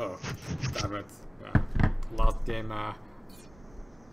Oh, damn it. Uh, last game, uh,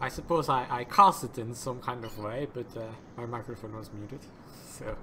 I suppose I, I cast it in some kind of way, but uh, my microphone was muted, so...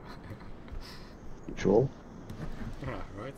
Usual. yeah, right.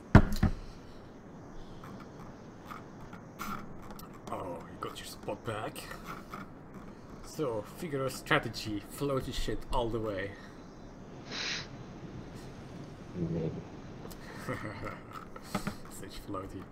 Oh, you got your spot back. So, Figaro strategy, floaty shit all the way. Maybe. Such floaty.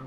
Oh.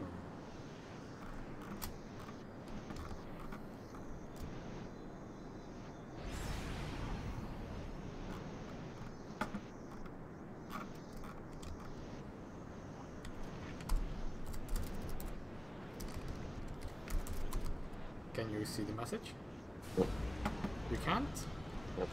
Can you see the message? You can't? It.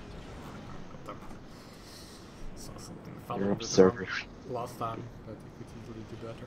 Saw something Your observer. last time, but you could easily do better.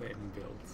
Such a same build.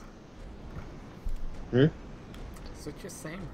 Hmm? Such a same.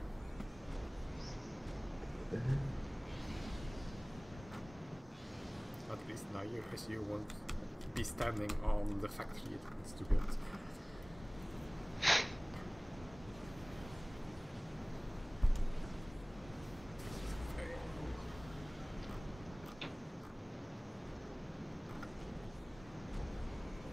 At least now you, you won't be standing on the factory it wants to build.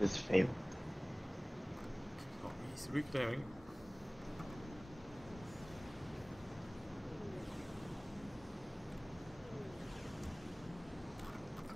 This fail. Oh, he's reclaiming.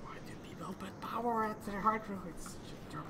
Why do people put power at their hydro? It's such a joke.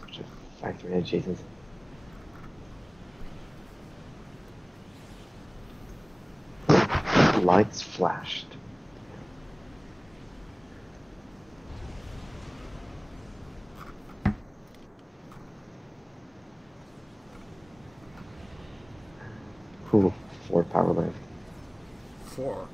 Such a factory adjacent. Lights flashed. Ooh, four power left. Four.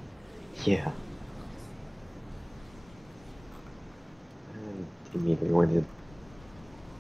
Yeah. And immediately went to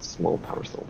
small power solar.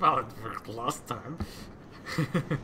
Well, it worked last time. It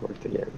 worked again.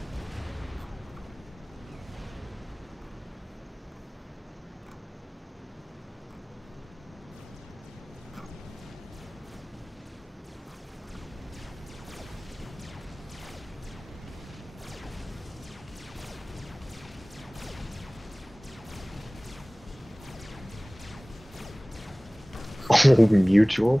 Mutual?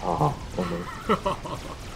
ああ、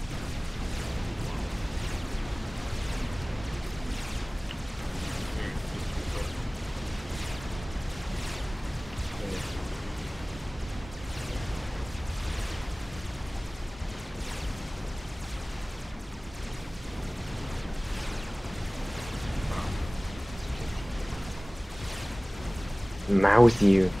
mouse you.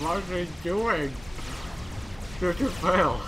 What are you doing? Did you fail?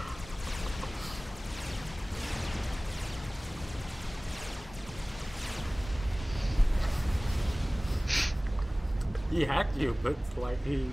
he hacked you, but it's like he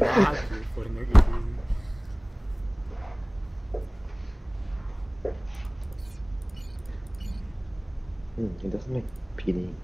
hacked you for good. Hmm, he doesn't make PD.